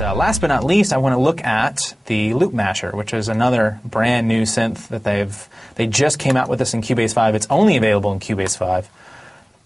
uh, last but not least, I want to look at the Loop Masher, which is another brand new synth that they've they just came out with this in Cubase 5. It's only available in Cubase 5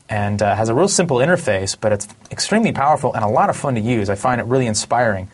and uh, has a real simple interface, but it's extremely powerful and a lot of fun to use. I find it really inspiring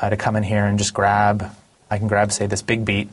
uh, to come in here and just grab. I can grab, say, this big beat,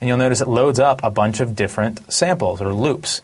and you'll notice it loads up a bunch of different samples or loops.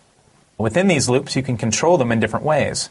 Within these loops, you can control them in different ways.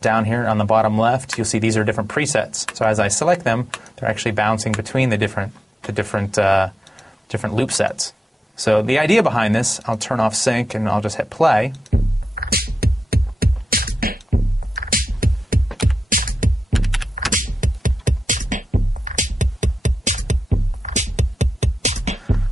Down here on the bottom left, you'll see these are different presets. So as I select them, they're actually bouncing between the different, the different, uh, different loop sets. So the idea behind this, I'll turn off sync and I'll just hit play.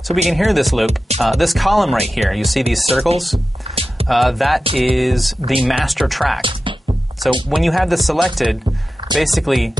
So we can hear this loop. Uh, this column right here, you see these circles? Uh, that is the master track. So when you have this selected, basically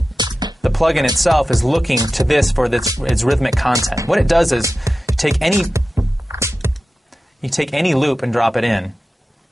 the plugin itself is looking to this for its, its rhythmic content. What it does is you take any you take any loop and drop it in.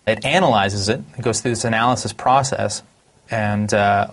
It analyzes it. It goes through this analysis process and uh,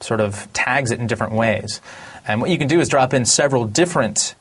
sort of tags it in different ways. And what you can do is drop in several different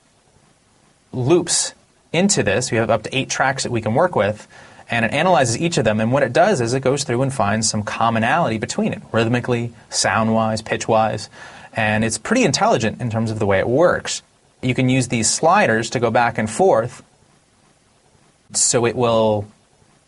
loops into this. We have up to eight tracks that we can work with and it analyzes each of them. And what it does is it goes through and finds some commonality between it, rhythmically, sound wise, pitch wise. And it's pretty intelligent in terms of the way it works. You can use these sliders to go back and forth so it will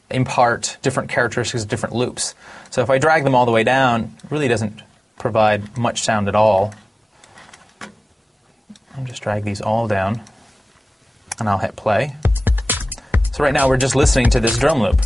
impart different characteristics of different loops. So if I drag them all the way down, it really doesn't provide much sound at all. I'll just drag these all down and I'll hit play. Right now we're just listening to this drum loop.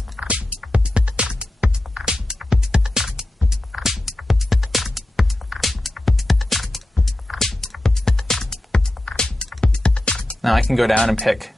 Now I can go down and pick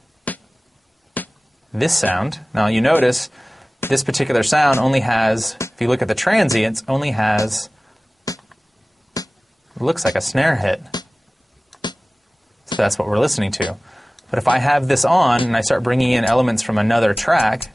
this sound. Now you notice this particular sound only has, if you look at the transients, only has, looks like a snare hit. So that's what we're listening to. But if I have this on and I start bringing in elements from another track,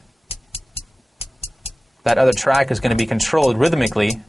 that other track is going to be controlled rhythmically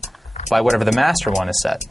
by whatever the master one is set.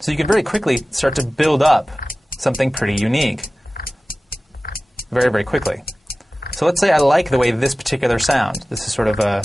So you can very quickly start to build up something pretty unique. Very, very quickly. So let's say I like the way this particular sound. This is sort of a.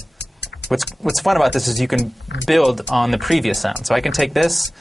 What's, what's fun about this is you can build on the previous sound. So I can take this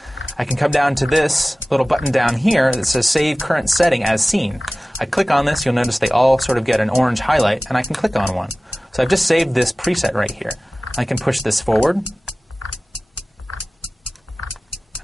I can come down to this little button down here that says Save Current Setting as Scene. I click on this, you'll notice they all sort of get an orange highlight, and I can click on one. So I've just saved this preset right here. I can push this forward. And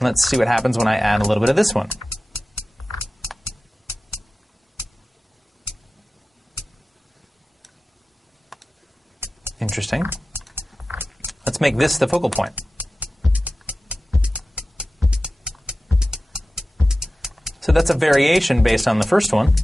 let's see what happens when I add a little bit of this one. Interesting. Let's make this the focal point. So that's a variation based on the first one.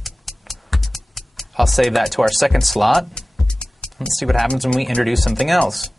I'll save that to our second slot. Let's see what happens when we introduce something else.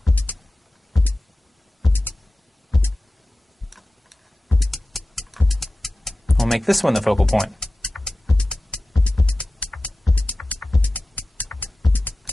We'll make this one the focal point.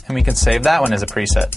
And we can save that one as a preset.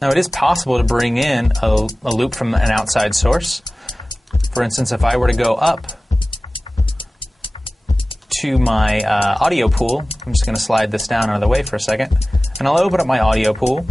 Now it is possible to bring in a, a loop from an outside source. For instance, if I were to go up to my uh, audio pool, I'm just going to slide this down out of the way for a second, and I'll open up my audio pool,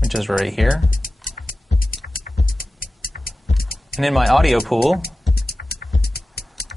which is right here. And in my audio pool,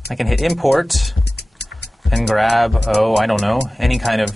I can hit import and grab, oh, I don't know, any kind of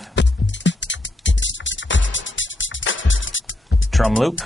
drum loop.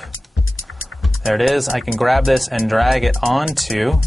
There it is. I can grab this and drag it onto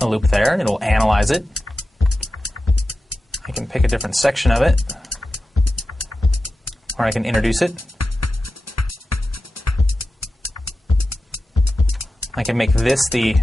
a loop there. It'll analyze it. I can pick a different section of it, or I can introduce it. I can make this the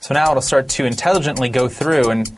So now it'll start to intelligently go through and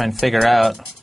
try and figure out